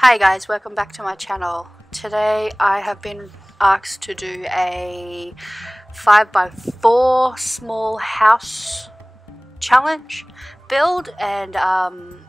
Hi guys, welcome back to my channel. Today I have been asked to do a 5x4 small house challenge build and um,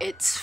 it's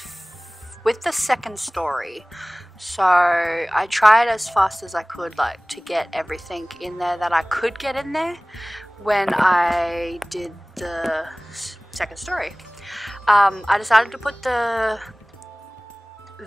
with the second story. So I tried as fast as I could like to get everything in there that I could get in there when I did the second story. Um, I decided to put the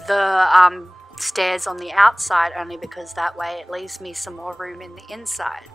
the um, stairs on the outside only because that way it leaves me some more room in the inside.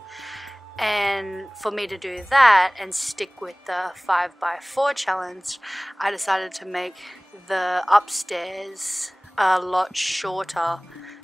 And for me to do that and stick with the 5x4 challenge, I decided to make the upstairs a lot shorter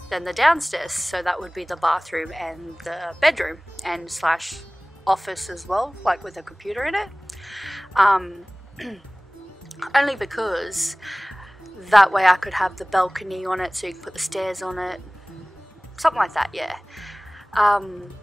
than the downstairs. So that would be the bathroom and the bedroom and slash office as well, like with a computer in it. Um, only because that way I could have the balcony on it so you can put the stairs on it. Something like that, yeah. Um,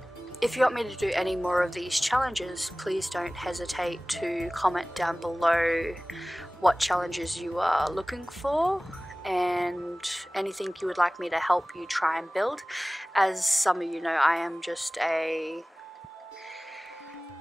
if you want me to do any more of these challenges, please don't hesitate to comment down below what challenges you are looking for and anything you would like me to help you try and build. As some of you know, I am just a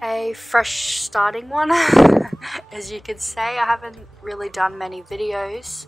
a fresh starting one. As you can say I haven't really done many videos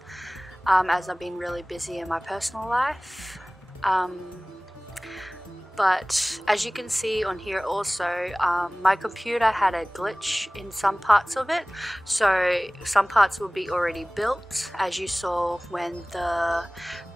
um, as I've been really busy in my personal life. Um, but as you can see on here also um, my computer had a glitch in some parts of it. So some parts will be already built as you saw when the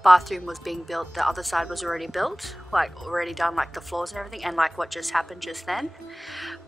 bathroom was being built the other side was already built like already done like the floors and everything and like what just happened just then.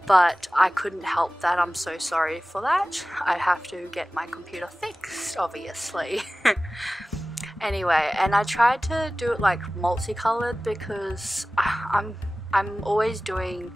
But I couldn't help that. I'm so sorry for that. I have to get my computer fixed obviously Anyway, and I tried to do it like multicolored because I'm I'm always doing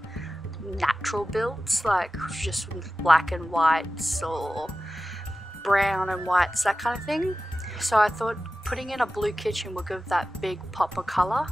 natural builds like just black and whites or brown and whites that kind of thing. So I thought putting in a blue kitchen would give that big pop of color.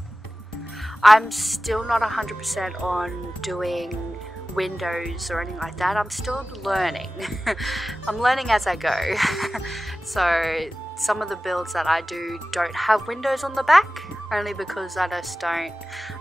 I'm still not 100% on doing windows or anything like that. I'm still learning. I'm learning as I go. so some of the builds that I do don't have windows on the back only because I just don't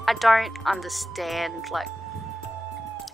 I don't understand like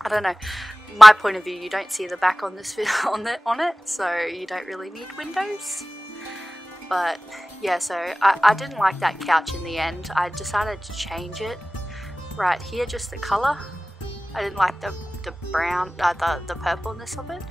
I don't know. My point of view you don't see the back on this on it on it so you don't really need windows. But yeah so I, I didn't like that couch in the end. I decided to change it. Right here just the color. I didn't like the the brown uh, the, the purpleness of it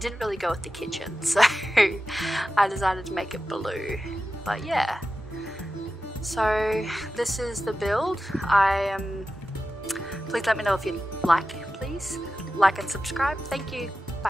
didn't really go with the kitchen, so I decided to make it blue. But yeah, so this is the build. I am. Um, please let me know if you like, please like and subscribe. Thank you.